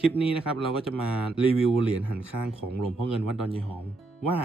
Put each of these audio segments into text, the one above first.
คลิปนี้นะครับเราก็จะมารีวิวเหรียญหันข้างของหลวงพ่อเงินวัดดอนยายหอม ว่า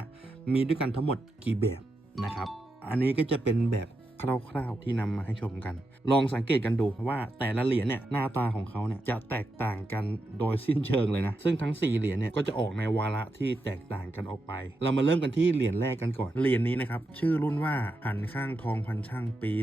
มีด้วยกันทั้งหมดกี่แบบนะครับ อันนี้ก็จะเป็นแบบคร่าวๆที่นำมาให้ชมกัน ลองสังเกตกันดูว่าแต่ละเหรียญเนี่ยหน้าตาของเขาเนี่ยจะแตกต่างกันโดยสิ้นเชิงเลยนะ ซึ่งทั้ง 4 เหรียญเนี่ยก็จะออกในวาระที่แตกต่างกันออกไป เรามาเริ่มกันที่เหรียญแรกกันก่อน เหรียญนี้นะครับ ชื่อรุ่นว่าหันข้างทองพันช่างปี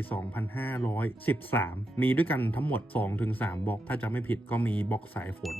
2513 มีด้วยกันทั้งหมด 2-3บล็อก ถ้าจะไม่ผิดก็มีบล็อกสายฝน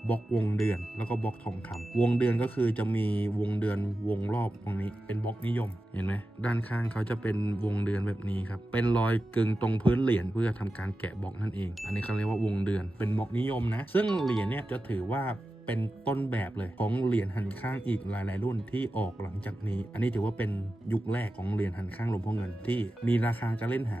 บล็อกวงเดือน แล้วก็บล็อกทองคำวงเดือนก็คือจะมีวงเดือนวงรอบตรงนี้เป็นบล็อกนิยมเห็นไหมด้านข้างเขาจะเป็นวงเดือนแบบนี้ครับเป็นรอยกึ่งตรงพื้นเหรียญเพื่อทำการแกะบล็อกนั่นเอง อันนี้เขาเรียกว่าวงเดือนเป็นบล็อกนิยมนะ ซึ่งเหรียญเนี่ยจะถือว่าเป็นต้นแบบเลยของเหรียญหันข้างอีกหลาย ๆ รุ่นที่ออกหลังจากนี้ อันนี้ถือว่าเป็นยุคแรกของเหรียญหันข้างหลวงพ่อเงินที่มีราคาการเล่นหา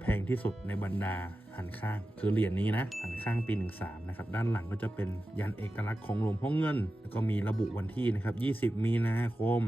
แพงที่สุดในบรรดา หันข้าง คือเหรียญนี้นะ หันข้างปี 13 นะครับ ด้านหลังก็จะเป็นยันเอกลักษณ์ของหลวงพ่อเงิน แล้วก็มีระบุวันที่นะครับ 20 มีนาคม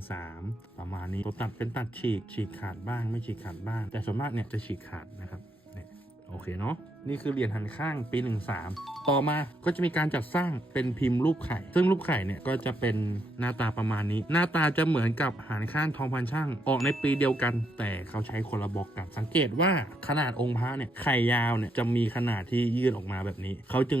2513 ประมาณนี้ตัวตัดเป็นตัดฉีกฉีกขาดบ้างไม่ฉีกขาดบ้าง แต่ส่วนมากเนี่ยจะฉีกขาดนะครับเนี่ยโอเคเนาะ นี่คือเหรียญหันข้างปี 13 ต่อมาก็จะมีการจัดสร้างเป็นพิมพ์รูปไข่ ซึ่งรูปไข่เนี่ยก็จะเป็นหน้าตาประมาณนี้ หน้าตาจะเหมือนกับหันข้างทองพันช่างออกในปีเดียวกัน แต่เขาใช้คนละบล็อกกัน สังเกตว่าขนาดองค์พระเนี่ยไข่ยาวเนี่ยจะมีขนาดที่ยื่นออกมาแบบนี้ เขาจึง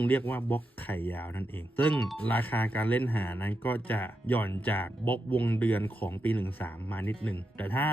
เรียกว่าบล็อกไข่ยาวนั่นเอง ซึ่งราคาการเล่นหานั้นก็จะหย่อนจากบล็อกวงเดือนของปี 13 มานิดนึงแต่ถ้า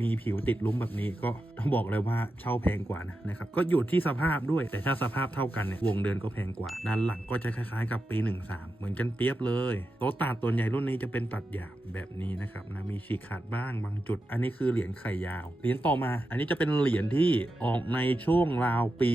มีผิวติดลุ้มแบบนี้ก็ต้องบอกเลยว่าเช่าแพงกว่านะนะครับก็อยู่ที่สภาพด้วยแต่ถ้าสภาพเท่ากันเนี่ยวงเดือนก็แพงกว่า ด้านหลังก็จะคล้ายๆกับปี 13 เหมือนกันเปียบเลยโต๊ะตัดตัวใหญ่รุ่นนี้จะเป็นตัดหยาบแบบนี้นะครับนะมีฉีกขาดบ้างบางจุด อันนี้คือเหรียญไข่ยาว เหรียญต่อมา อันนี้จะเป็นเหรียญที่ออกในช่วงราวปี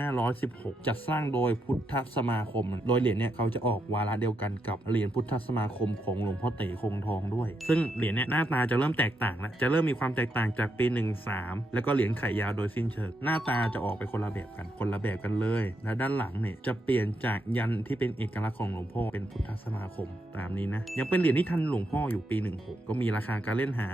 2516 จัดสร้างโดยพุทธสมาคม โดยเหรียญเนี่ยเขาจะออกวาระเดียวกันกับเหรียญพุทธสมาคมของหลวงพ่อเต๋คงทองด้วย ซึ่งเหรียญเนี่ยหน้าตาจะเริ่มแตกต่างแล้วจะเริ่มมีความแตกต่างจากปี 13 แล้วก็เหรียญไข่ยาวโดยสิ้นเชิงหน้าตาจะออกไปคนละแบบกันคนละแบบกันเลย และด้านหลังเนี่ยจะเปลี่ยนจากยันที่เป็นเอกลักษณ์ของหลวงพ่อเป็นพุทธสมาคมตามนี้นะยังเป็นเหรียญที่ทันหลวงพ่ออยู่ปี 16 ก็มีราคาการเล่นหา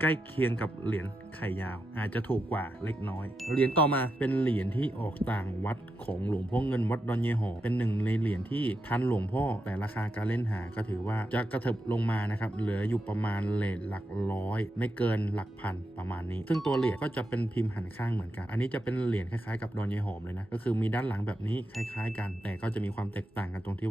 ใกล้เคียงกับเหรียญไข่ยาว อาจจะถูกกว่าเล็กน้อยเหรียญต่อมาเป็นเหรียญที่ออกต่างวัดของหลวงพ่อเงินวัดดอนเยหอเป็นหนึ่งในเหรียญที่ทันหลวงพ่อแต่ราคาการเล่นหาก็ถือว่าจะกระเถิบลงมานะครับเหลืออยู่ประมาณเลทหลักร้อย ไม่เกินหลักพันประมาณนี้ ซึ่งตัวเหรียญก็จะเป็นพิมพ์หันข้างเหมือนกัน อันนี้จะเป็นเหรียญคล้ายๆกับดอนเยหอมเลยนะ ก็คือมีด้านหลังแบบนี้คล้ายๆ กัน แต่ก็จะมีความแตกต่างกันตรงที่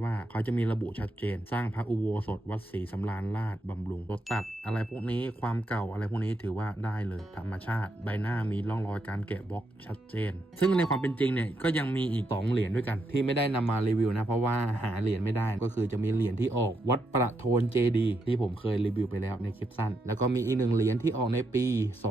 ว่า เขาจะมีระบุชัดเจน สร้างพระอุโบสถวัดศรีสำราญราชบำรุงตัวตัด อะไรพวกนี้ความเก่าอะไรพวกนี้ถือว่าได้เลยธรรมชาติ ใบหน้ามีร่องรอยการแกะบล็อกชัดเจน ซึ่งในความเป็นจริงเนี่ยก็ยังมีอีกสองเหรียญด้วยกัน ที่ไม่ได้นำมารีวิวนะเพราะว่าหาเหรียญไม่ได้ก็คือจะมีเหรียญที่ออกวัดประโทนเจดีที่ผมเคยรีวิวไปแล้วในคลิปสั้น แล้วก็มีอีกหนึ่งเหรียญที่ออกในปี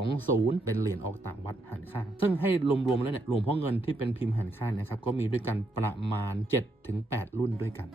20 เป็นเหรียญออกต่างวัดหันข้างซึ่งให้รวมๆแล้วเนี่ยหลวงพ่อเงินที่เป็นพิมพ์หันข้างนะครับ ก็มีด้วยกันประมาณ 7-8 รุ่นด้วยกัน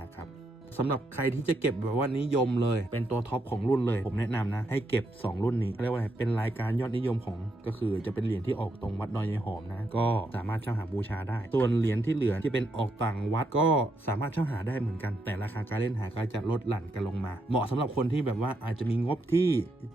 นะครับ สำหรับใครที่จะเก็บแบบว่านิยมเลย เป็นตัวท็อปของรุ่นเลย ผมแนะนำนะ ให้เก็บ 2 รุ่นนี้เรียกว่าเป็นรายการยอดนิยมของก็คือจะเป็นเหรียญที่ออกตรงวัดดอยยายหอมนะ ก็สามารถเช่าหาบูชาได้ ส่วนเหรียญที่เหลือที่เป็นออกต่างวัดก็สามารถเช่าหาได้เหมือนกัน แต่ราคาการเล่นหาก็จะลดหลั่นกันลงมา เหมาะสำหรับคนที่แบบว่าอาจจะมีงบที่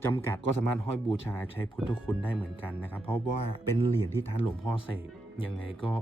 จำกัดก็สามารถห้อยบูชาใช้พุทธคุณได้เหมือนกันนะครับเพราะว่าเป็นเหรียญที่ท่านหลวงพ่อเสกยังไงก็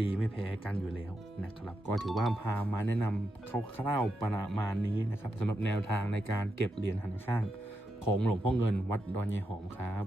ดีไม่แพ้กันอยู่แล้วนะครับ ก็ถือว่าพามาแนะนำคร่าวๆประมาณนี้นะครับสำหรับแนวทางในการเก็บเหรียญหันข้างของหลวงพ่อเงินวัดดอนยายหอมครับ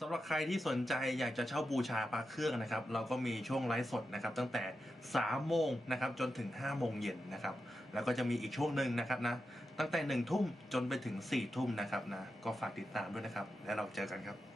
สำหรับใครที่สนใจอยากจะเช่าบูชาพระเครื่องนะครับ เราก็มีช่วงไลฟ์สดนะครับ ตั้งแต่3โมงนะครับจนถึง5โมงเย็นนะครับ แล้วก็จะมีอีกช่วงหนึ่งนะครับนะตั้งแต่1ทุ่มจนไปถึง4ทุ่มนะครับนะก็ฝากติดตามด้วยนะครับ แล้วเราเจอกันครับ